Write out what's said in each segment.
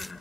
Yeah.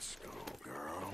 Let's go, girl.